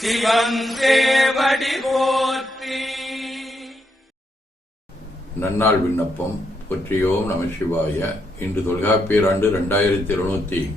சிவன் போற்றி. நன்னாள் விண்ணப்பம் போற்றியோம் நம சிவாய. இன்று தொல்காப்பியர் ஆண்டு இரண்டாயிரத்தி இருநூத்தி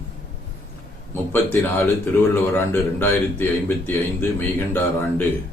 முப்பத்தி நாலு திருவள்ளுவர் ஆண்டு இரண்டாயிரத்தி ஐம்பத்தி ஐந்து மெய்கண்டார் ஆண்டு.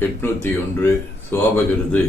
எட்நூத்தி ஒன்று சோபகிருது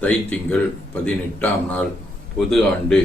தைத்திங்கள் பதினெட்டாம் நாள் பொது ஆண்டு.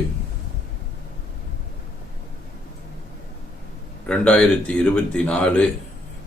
ரெண்டாயிரத்தி இருபத்தி நாலு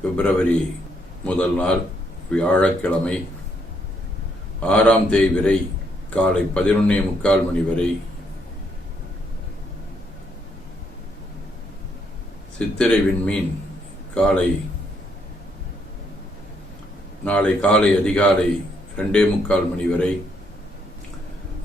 பிப்ரவரி முதல் நாள் வியாழக்கிழமை ஆறாம் தேதி காலை பதினொன்னே முக்கால் மணி வரை சித்திரை விண்மீன் காலை நாளை காலை அதிகாலை ரெண்டே முக்கால் மணி வரை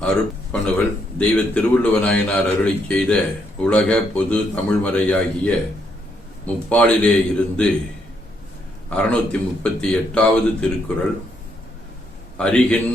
அருட்பணுவல் தெய்வ திருவள்ளுவ நாயனார் அருளி செய்த உலக பொது தமிழ்மறையாகிய முப்பாலிலே இருந்து அறுநூத்தி முப்பத்தி எட்டாவது திருக்குறள். அரிகின்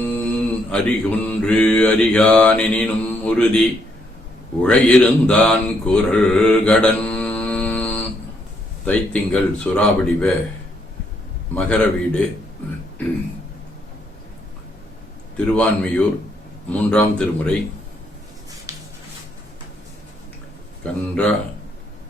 அரிகுன்று அரிகானெனினும் உறுதி உழையிருந்தான் குரல் கடன். தைத்திங்கள் சுறாவடிவ மகர வீடு. திருவான்மையூர் மூன்றாம் திருமுறை. கன்றா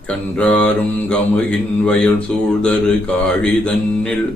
கன்றாரும் கமுகின் வயல் சூழ்தரு காழிதன்னில்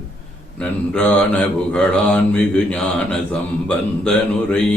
நன்றான புகழான் மிகு ஞான சம்பந்தனுரை.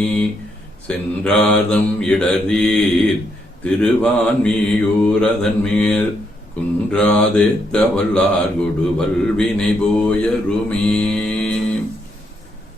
சென்றார்தம் இடர்தீர் திருவான்மியூரதன் மேல் குன்றாதே தவல்லார் கொடுவல் வினை போயருமே.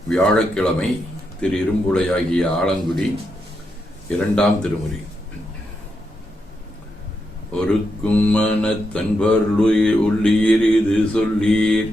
வியாழக்கிழமை திரு இரும்புலையாகிய ஆலங்குடி இரண்டாம் திருமுறை. ஒருக்கும் மனத்தன்பர் உள்ளீர் சொல்லீர்.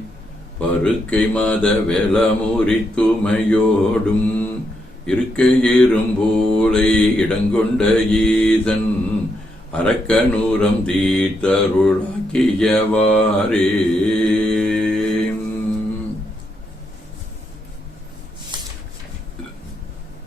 பருக்கை மத வெலமுறி துமையோடும் இருக்கையேறும் போலை இடங்கொண்ட ஈசன் அரக்கநூரம் தீர்த்தருளாக்கியவாரே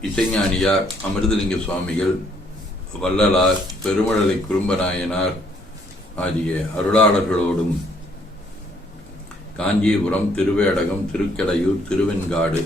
இசைஞானியார் அமிர்தலிங்க சுவாமிகள் வள்ளலார் பெருமழலை குறும்பநாயனார் ஆகிய அருளாளர்களோடும் காஞ்சிபுரம் திருவேடகம் திருக்கடையூர் திருவெண்காடு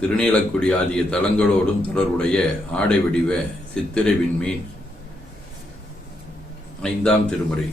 திருநீலக்குடி ஆகிய தலங்களோடும் தொடர்புடைய ஆடை வடிவ சித்திரை விண்மீன் ஐந்தாம் திருமுறை.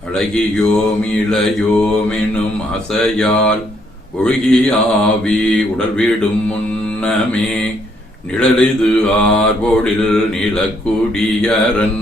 அழகியோம் இளையோமெனும் அசையால் ஒழுகி ஆவி உடல் வீடும் முன்னமே நிழலிது ஆர்போடில் நிலக்குடியரன்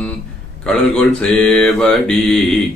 கடல்கொள் சேவடி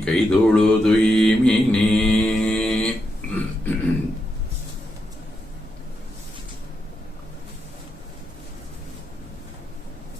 கைதொழு துய்மினே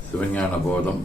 சிவஞான போதம்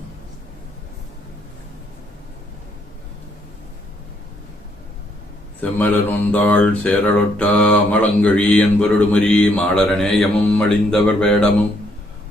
செம்மலர் சேரலொட்டா அமலங்கழி என்பருடுமரி மாளரநேயமும் அழிந்தவர் வேடமும்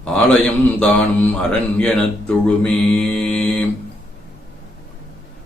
ஆலயம் தானும் அரண் எனத் துழுமே.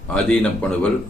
ஆதீனப்பணுவல்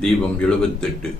தீபம் எழுபத்தெட்டு.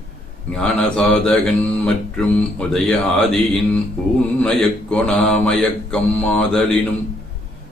ஞானசாதகன் மற்றும் உதய ஆதியின் ஊன்மயக்கொணாமயக்கம் மாதலினும்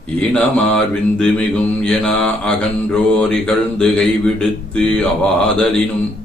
ஈனமார் விந்து மிகும் என அகன்றோரிகழ்ந்து கைவிடுத்து அவாதலினும்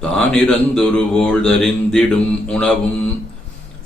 தானிறந்தொருவோள் தறிந்திடும் உணவும்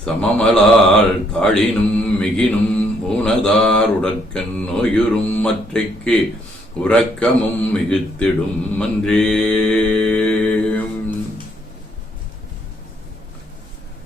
சமமலால் தாழினும் மிகினும் ஊனதார் உடற்கண் நோயுறும் மற்றைக்கு உறக்கமும் மிகுத்திடும் அன்றே.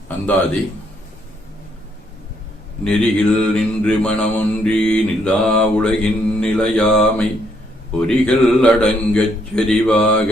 அந்தாதி நெறியில் நின்று மனமொன்றி நிலா உலகின் நிலையாமை பொறிகள் அடங்கச் செறிவாக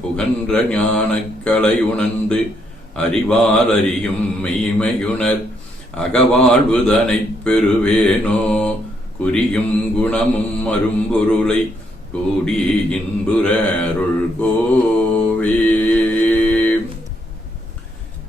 புகன்ற ஞானக்கலை உணர்ந்து அறிவால் அறியும் மெய்மையுணர் அகவாழ்வுதனைப் பெறுவேனோ? குறியும் குணமும் அரும்பொருளை கூடி இன்புற அருள் கோவே.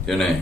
என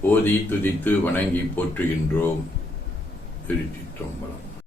ஓதி துதித்து வணங்கி போற்றுகின்றோம் திருச்சிற்றம்பலம்.